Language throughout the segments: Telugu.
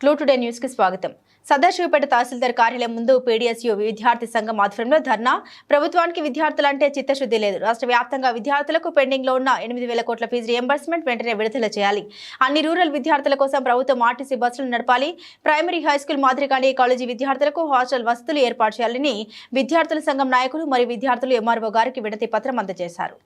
క్లూ టుడే న్యూస్కి స్వాగతం. సదాశివపేట తహసీల్దార్ కార్యాలయం ముందు పీడీఎస్యు విద్యార్థి సంఘం ఆధ్వర్యంలో ధర్నా. ప్రభుత్వానికి విద్యార్థులంటే చిత్తశుద్ధి లేదు. రాష్ట్ర వ్యాప్తంగా విద్యార్థులకు పెండింగ్లో ఉన్న ఎనిమిది వేల కోట్ల ఫీజు రియంబర్స్మెంట్ వెంటనే విడుదల చేయాలి. అన్ని రూరల్ విద్యార్థుల కోసం ప్రభుత్వం ఆర్టీసీ బస్సులు నడపాలి. ప్రైమరీ హై స్కూల్ మాదిరిగానే కాలేజీ విద్యార్థులకు హాస్టల్ వసతులు ఏర్పాటు చేయాలని విద్యార్థుల సంఘం నాయకులు మరియు విద్యార్థులు ఎంఆర్ఓ గారికి విడతి పత్రం అందజేశారు.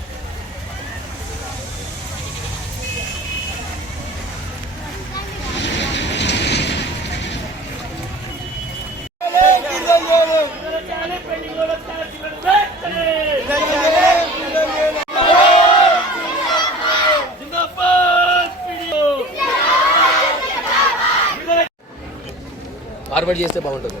ఫార్వర్డ్ చేస్తే బాగుంటుంది.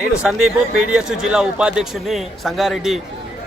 నేను సందీప్ పీడిఎస్ జిల్లా ఉపాధ్యక్షుడిని సంగారెడ్డి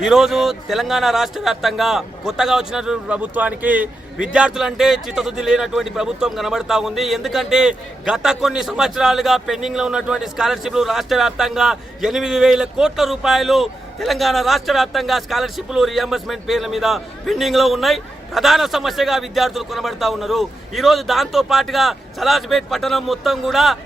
ఈరోజు తెలంగాణ రాష్ట్ర వ్యాప్తంగా కొత్తగా వచ్చినటువంటి ప్రభుత్వానికి విద్యార్థులంటే చిత్తశుద్ధి లేనటువంటి ప్రభుత్వం కనబడతా ఉంది. ఎందుకంటే గత కొన్ని సంవత్సరాలుగా పెండింగ్లో ఉన్నటువంటి స్కాలర్షిప్లు రాష్ట్ర వ్యాప్తంగా ఎనిమిది వేల కోట్ల రూపాయలు తెలంగాణ రాష్ట్ర వ్యాప్తంగా స్కాలర్షిప్లు రియంబర్స్మెంట్ పేర్ల మీద పెండింగ్లో ఉన్నాయి. ప్రధాన సమస్యగా విద్యార్థులు కొనబడతా ఉన్నారు. ఈరోజు దాంతో పాటుగా సలాస్పేట్ పట్టణం మొత్తం కూడా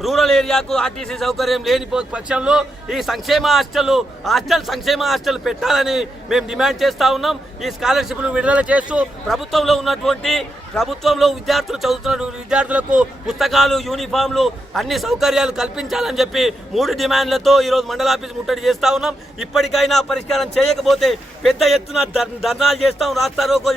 రూరల్ ఏరియాకు ఆర్టీసీ సౌకర్యం లేని పో- పక్షంలో ఈ సంక్షేమ హాస్టల్ హాస్టల్ సంక్షేమ హాస్టల్ పెట్టాలని మేము డిమాండ్ చేస్తా ఉన్నాం. ఈ స్కాలర్షిప్లు విడుదల చేస్తూ ప్రభుత్వంలో ఉన్నటువంటి ప్రభుత్వంలో విద్యార్థులు చదువుతున్న విద్యార్థులకు పుస్తకాలు యూనిఫామ్లు అన్ని సౌకర్యాలు కల్పించాలని చెప్పి మూడు డిమాండ్లతో ఈరోజు మండల ఆఫీస్ ముట్టడి చేస్తూ ఉన్నాం. ఇప్పటికైనా పరిష్కారం చేయకపోతే పెద్ద ఎత్తున ధర్నాలు చేస్తాం రాస్తారోకోలు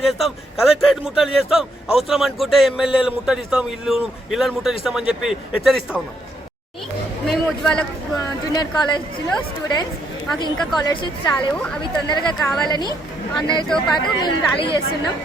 చేస్తాం. కలెక్టరేట్ ముట్టడి చేస్తాం. అవసరం అనుకుంటే ఎమ్మెల్యేలు ముట్టడిస్తాం ఇల్లు ఇళ్ళను ముట్టడిస్తామని చెప్పి హెచ్చరిస్తా ఉన్నాం. మేము ఉజ్వల జూనియర్ కాలేజ్లో స్టూడెంట్స్ మాకు ఇంకా స్కాలర్షిప్స్ రాలేవు. అవి తొందరగా కావాలని అన్నయ్యతో పాటు మేము ర్యాలీ చేస్తున్నాం.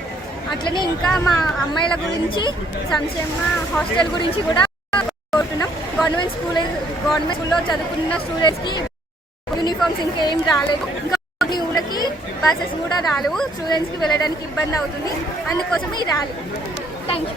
అట్లనే ఇంకా మా అమ్మాయిల గురించి సంక్షేమ హాస్టల్ గురించి కూడా కోరుతున్నాం. గవర్నమెంట్ స్కూల్ గవర్నమెంట్ స్కూల్లో చదువుకున్న స్టూడెంట్స్కి యూనిఫామ్స్ ఇంకా ఏం రాలేదు. ఇంకా కొన్ని బస్సెస్ కూడా రాలేవు. స్టూడెంట్స్కి వెళ్ళడానికి ఇబ్బంది అవుతుంది. అందుకోసం ఈ ర్యాలీ థ్యాంక్ యూ